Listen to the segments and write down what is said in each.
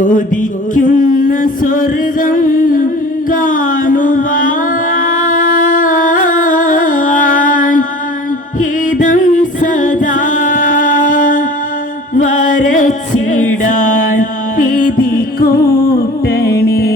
കൊതിക്കുന്ന സ്വർഗം കാണുവാൻ ഹിതം സദാ വരച്ചിടാൻ വിധി കൂട്ടണേ.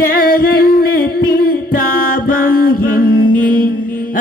ജഗന്നത്തിൽ താപം എന്നിൽ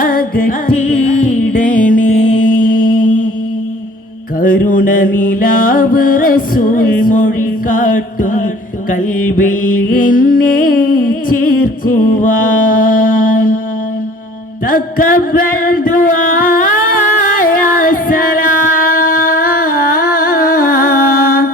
അകറ്റിയിടണേ കരുണ നിലാവ് റസൂൽ മൊഴി കാട്ടും. കൽവിൽ എന്നെ ചേർക്കുവാൻ. തക്കബൽ ദുആയ സലാം.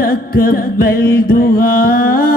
തക്കബൽ ദുആയ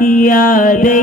யாதை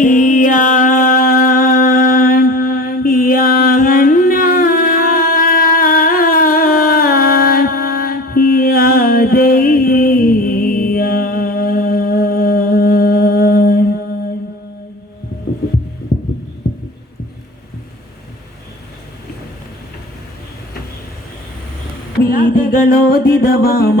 വീതികളോദിതവാമ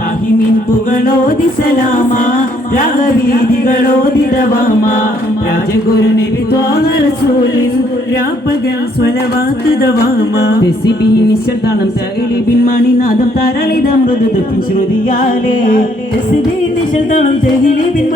റാഹിമിൻ പുകളോദി സലാമ. രാഗവീതികളോദിതവാമ നിശബ്ദാനം തകിലിബിൻ മണിനാദം തരളിത ശ്രുതിയാലേ. നിശബ്ദാനം തകിലിബിൻ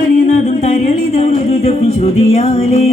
മൃദുദുഃഖിൻ ശ്രുതിയാലേ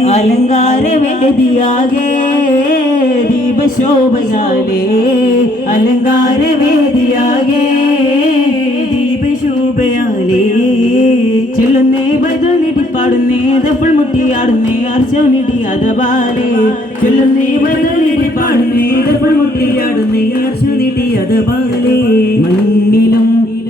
ദീപശോഭയാലേ. അലങ്കാരവേദിയാകെ ദീപശോഭയാലേ. ചെല്ലുന്നേ ബദലിടി പാടുന്നേ ദഫൾ മുട്ടിയാടുന്നേ അർച്ചം നീട്ടി അതപാലേ ചെല്ലുന്നേ നീട്ടി പാടുന്നേ ദഫൾ മുട്ടിയാടുന്നേ അർച്ചം നീട്ടി മണ്ണിലും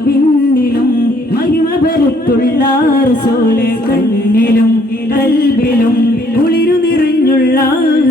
പിന്നിലും മഹിമ പരത്തുള്ള റസൂലെ കണ്ണിലും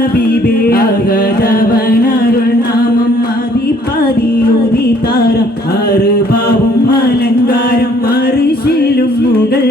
ഹബീബേ അകതവനരുൾ നാമം മതി പതിയുതി താരം അറുപാവും അലങ്കാരം അറിശീലും മുകൾ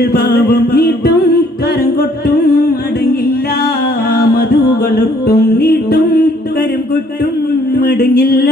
നീട്ടും കരം കൊട്ടും അടങ്ങില്ല മധുകളൊട്ടും നീട്ടും കരം കൊട്ടും മടങ്ങില്ല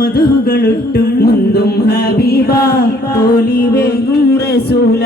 മധുകളൊട്ടും. മുന്തും ഹബീബ പോലി വേഗും റസൂല.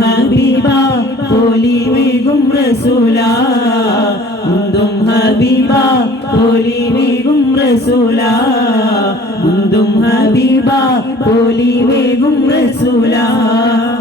ഹബീബ പോലി വേഗും റസൂല. മുന്തും ഹബീബ പോലി വേഗും റസൂല. മുന്തും ഹബീബ പോലി വേഗും റസൂല.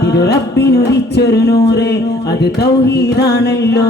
തിരുറപ്പിനുദിച്ചൊരു നൂറ് അത് തൗഹീദാണല്ലോ.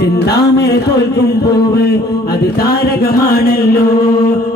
ചെന്താമര തോൽക്കും പൂവ് അത് താരകമാണല്ലോ.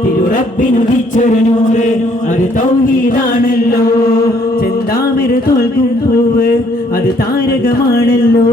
തിരുറപ്പിനുദിച്ചൊരു നൂറ് അത് തൗഹീദാണല്ലോ. ചെന്താമര തോൽക്കും പൂവ് അത് താരകമാണല്ലോ.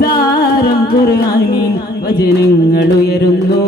സാരം ഖുർആനിൻ വചനങ്ങൾ ഉയരുന്നു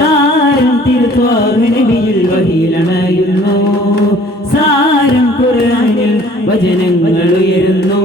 താരം തിരുത്വാഹനബിയിൽ വഹിലണയുന്നു. സാരം ഖുർആനിൽ വചനങ്ങൾ ഉയരുന്നു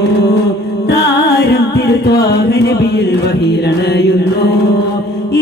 താരം തിരുത്വാഹനബിയിൽ വഹിലണയുന്നു.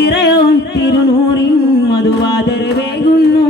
ഇറയോൻ തിരുനൂറിൻ മധുവാദരവേകുന്നു.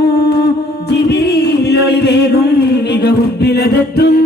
ജിബിരിയിലൊളി വേഗം മികഹുബിലതെത്തുന്നു സാരം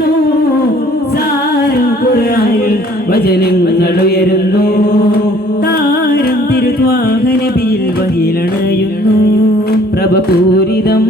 പ്രഭപൂരിതം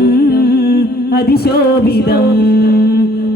അതിശോഭിതം.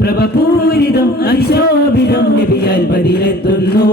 പ്രഭപൂരിതം അതിശോഭിതം നബിയാൽ പതിലെത്തുന്നു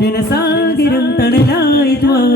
ജനസാഗരം തണലായി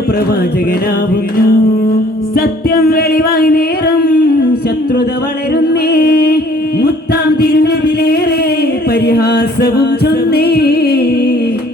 പ്രവാചകനാവുന്നു. സത്യം വെളിവായി നേരം ശത്രുത വളരുന്നേ. മുത്താം തിരുനബിലേറെ പരിഹാസവും ചൊന്നേ.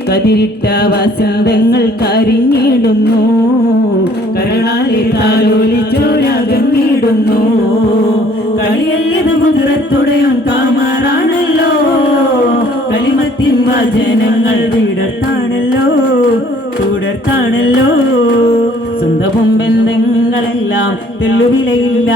കതിരിട്ട വസന്തങ്ങൾ കരിഞ്ഞിടുന്നു. കരണാലെ താലോലിച്ചോരകന്നിടുന്നു കളിയല്ലത് കുതിരത്തുടയും താമാറാണല്ലോ. കളിമത്തിൻ വചനങ്ങൾ വിടർത്താണല്ലോ. തുടർത്താണല്ലോ. സ്വന്തവും ബന്ധങ്ങളെല്ലാം തെല്ലുവിലയില്ല.